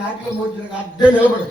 కాటిలో పోతుంది అడ్డే నిలబడు.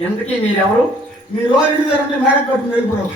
ఎందుకు? మీరెవరు? మీ రోజు ఇంటి దగ్గర ఉంటే మేడ కట్టు వెళ్ళిపోవడం.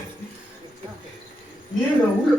మీరు ఊరు.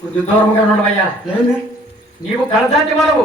కొద్ది దూరంగా ఉండవయ్యా ఏమి నీవు కడదాటి వాడవు.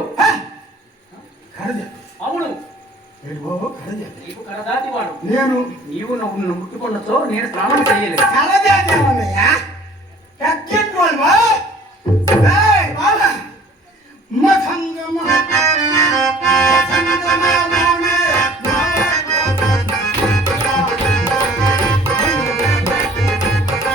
కడజ అవును. నీవు కడదాటి వాడు నేను? నీవు నువ్వు ముట్టుకున్నచో నేను స్నానం చేయలేదు. ఏమన్నయ్యా కక్కింటి వాళ్ళు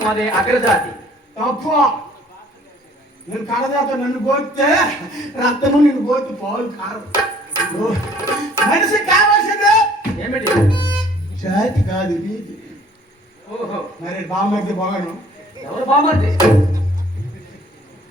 మాది అగ్రజాతి. తప్పు నేను కడదాతో నన్ను పోతే రక్తము నిన్ను పోతే పాలు కారు. మనిషి కావాల్సిందే. ఏమిటి? జాతి కాదు నీతి ఓహో. మరి బామ్మర్ది పోగను ఎవరు బామర్ది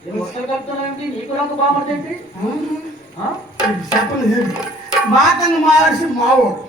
ఏ ముక్కలు కలుపుతున్నావు ఏంటి నీకు నాకు బామర్ది ఏంటి? ఆ? చెప్పలు ఏంటి మాతను మార్చి మావోడు.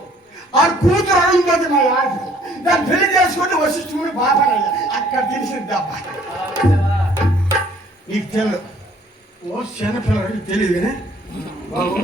ఆ కూతురు అడుగుతుంది మా ఆశ దాన్ని పెళ్ళి చేసుకుంటే వశిష్ఠుడు బాపనయ్య అక్కడ తెలిసింది దెబ్బ నీకు తెలియదు ఓ చిన్నపిల్లడికి తెలియదునే? బాబు.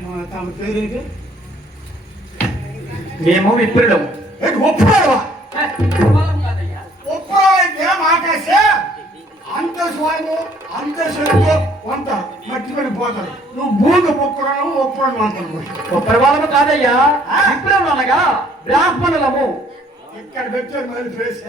మా తమ పేరేంటి మేము ఏంటి ఒప్పుకోవా ఏ, కాదయ్యా. ఒప్పుకోవాలంటే ఆకాశ? అంత స్వామి అంత శక్తి అంటారు మట్టికొని పోతారు. నువ్వు భూమి ఒప్పుకోవడం ఒప్పుకోవడం అంటారు విప్రవాళ్ళము కాదయ్యా విప్రులం అనగా బ్రాహ్మణులము. ఇక్కడ పెట్టారు మరి ప్లేస్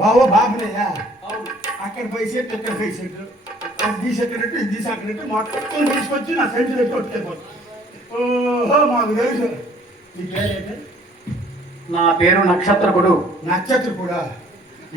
బాబు బాబునయ్యా అక్కడ పోయి సెట్ ఇక్కడ పోయి సెట్ అది తీసేటట్టు ఇది తీసేటట్టు మొత్తం తీసుకొచ్చి నా సెంటు పెట్టి కొట్టుకెళ్ళిపోతాను ఓహో మాకు తెలుసు. నీ పేరేంటి? నా పేరు నక్షత్రకుడు. నక్షత్రం కూడా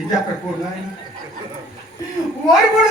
ఇది అక్కడ కూడా కూడా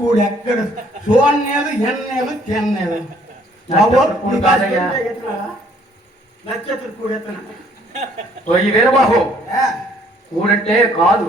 కూడా ఎక్కడ? చూడలేదు కూడా ఎత్తనా ఈ వీరబాహు. ఏ? కూడంటే కాదు.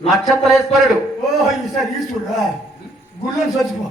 నక్షత్రేశ్వరుడు. ఓహో ఈసారి ఈశ్వరుడా? గుళ్ళో చచ్చిపో.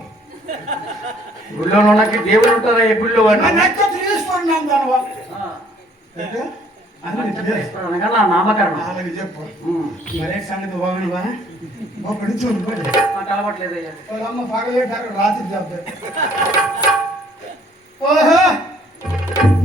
గుళ్ళో ఉన్నకి దేవుడు ఉంటారా ఈ గుళ్ళో నక్షత్రం ఈశ్వరుడు అంటానువా ఆ, అంటే అన్నీ తెలియదు. నక్షత్రేశ్వరుడు అనగా నా నామకరణం అలాగే చెప్పు ఉమ్, మరే సంగతి బాగున్నావా ఒకటి చూడు నాకు అలవాట్లేదయ్యా వాళ్ళమ్మ పగలేటారు రాత్రి చెప్తారు ఓహో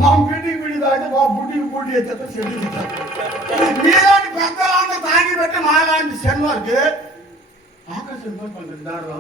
మా బిడ్డికి బిడ్డి తాగితే మా బుడ్డికి బుడ్డి ఎత్తే చెడు మీలాంటి పెద్దలంతా తాగి పెట్టి మాలాంటి శనివారికి ఆకర్షణ పడుతుంది దారిలో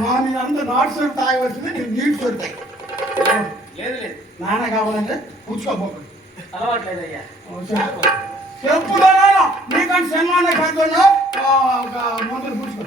మా మీద అంతా నాటు సరుకు తాగి వచ్చింది నేను నీటి సరుకు లేదు లేదు నాన్న కావాలంటే కూర్చోపోకండి అలవాట్లేదయ్యా. నీకంటే సన్మానం కాకుండా ఒక మందులు కూర్చో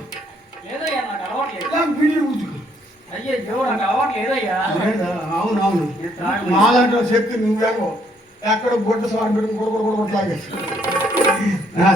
లేదయ్యా నాకు అలవాట్లేదు. ఇలా బిల్లు కూర్చో అయ్యో నాకు అలవాట్లేదయ్యా. అవును అవును నేను త్రాగను. మాలాంటి చెప్తే నువ్వేమో ఎక్కడ గుడ్డ పెట్టి లాగేసి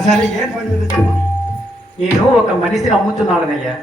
సరే ఏ పని మీద చెప్పు. నేను ఒక మనిషిని అమ్ముతున్నాడనయ్యా?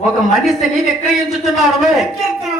ఒక మనిషిని ఎక్కిరుతారు?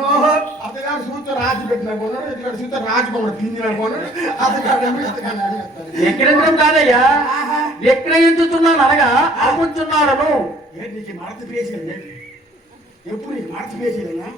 ఓహో, అతగాడు చూస్తే రాజు పెట్టిన కొన్నాడు ఇతగాడు చూస్తే రాజు కొన్నాడు పిండిన కొన్నాడు అతగాడు. విక్రయించడం కాదయ్యా? ఆహా. విక్రయించుతున్నాను అనగా అమ్ముతున్నాడను. నీకు మడత పేసేది ఎప్పుడు నీకు మడత పేసేదేనా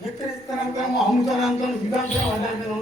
ఎక్కడ ఇస్తానంటాము అమ్ముతానంటాను ఇదంటాను అదంటాను?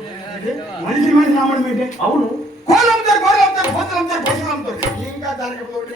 మనిషి మనిషి నమ్మడం ఏంటి? అవును. కోళ్ళు అమ్ముతారు కోళ్ళు అమ్ముతారు పొద్దులు అమ్ముతారు పశువులు అమ్ముతారు. ఇంకా దానికి ఒకటి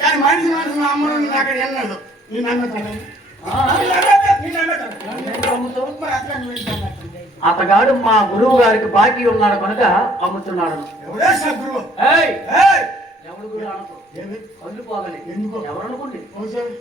కానీ మనిషి మనిషి నమ్మడం అక్కడ ఎన్నదు నేను? అతగాడు మా గురువు గారికి బాకీ ఉన్నాడు కనుక అమ్ముతున్నాడు.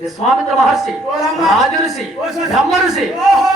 విశ్వామిత్ర మహర్షి ఓలమ్మ. రాజఋషి ఓసారి. బ్రహ్మ ఋషి ఓహో!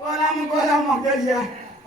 గోలామ, గోలామ, తెలిసా?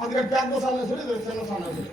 అందులో పెద్ద సన్నాసులు ఇది చిన్న సన్నాసులు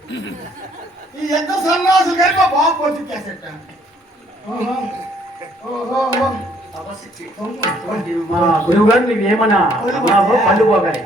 ఈ ఎంత సన్నాసులు కలిపి బాబు ఓహో ఓహో ఓహో. మా గురువు గారు నువ్వేమన్నా అన్నావో పళ్ళు పోగాలి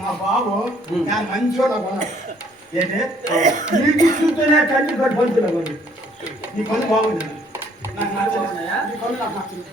మా బాబు నేను ఏంటి నీకు చూస్తేనే కంటి కట్టు నీ కళ్ళు బాగుంది నాకు నీ నాకు నచ్చలేదు.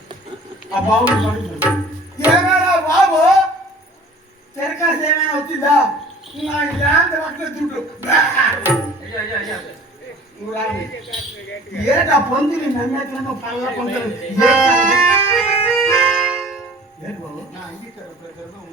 ఆ బాబు ఏమైనా బాబు చెరకాసు ఏమైనా వచ్చిందా నాకు ల్యాండ్ పక్కన దుడ్డు ఏటా పొందిని నమ్మేట్లను పళ్ళ పొందలు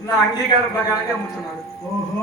నా అంగీకారం ప్రకారంగా అమ్ముతున్నాడు ఓహో.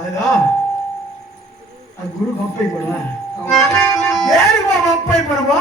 అదా ఆ గురు గొప్ప అయిపోడా దేనికి బా గొప్ప అయిపోడమా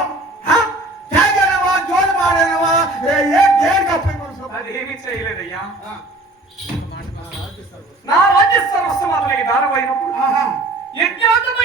త్యాగనవా జోడు మాడనవా ఏ దేనికి గొప్ప అయిపోడు అది ఏమీ చేయలేదయ్యా. నా రాజ్య సర్వస్వం అతనికి దారమైనప్పుడు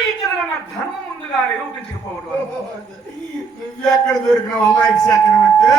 ఇచ్చిన నా ధర్మం ముందుగా నిరూపించకపోవడం ఎక్కడ దొరికినావు అమ్మాయికి చక్రవర్తి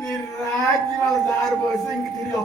నీ రాజ్యం వాళ్ళ దారి పోసి ఇంక తిరిగి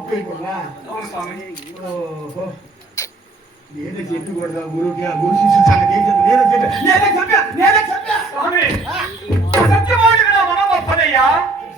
నేనే చెప్పకూడదు ఆ గురువుకి ఆ గురు శిష్యు సంగతి ఏం చెప్పి? నేనే చెప్పా నేనే చెప్పా నేనే చెప్పా. స్వామి సత్యవాడు నా మనం గొప్పదయ్యా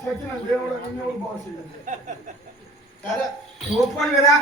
సచిన దేవుడు బాగుంది సరే నువ్వు ఒప్పుకోండి కదా.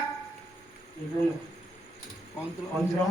పంతురా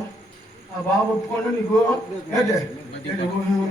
ఆ బాబు ఒప్పుకోండి నీకు. ఏంటి?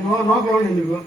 నో- నోకలు నీకు.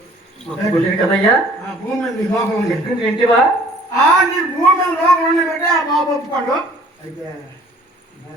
కదయ్యా. భూమి మీద నీకు నోకలు ఏంటివా? ఆ నీకు భూమి మీద నోకలు కాబట్టి ఆ బాబు ఒప్పుకోండు. అయితే నా?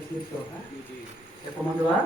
చెప్పమందువా?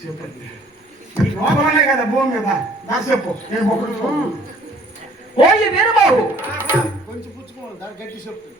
చెప్పండి. నీకు నోకలు ఉన్నాయి కదా భూమి మీద. నా చెప్పు. నేను ఒకటి ఓయి వీరబాబు. కొంచెం పుచ్చుకోవాలి దాని గట్టి చెప్తుంది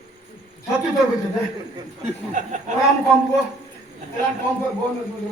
సత్తు దొరుకుతుంది రాము పంపు ఇలాంటి పంపు బోనస్ ఓయి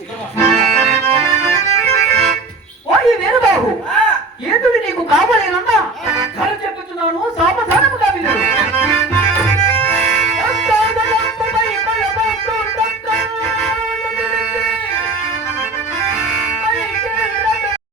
వీరబాబు